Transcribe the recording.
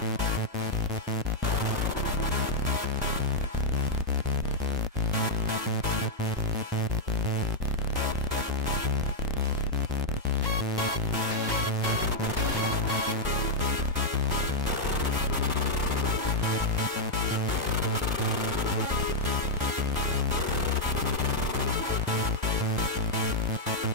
you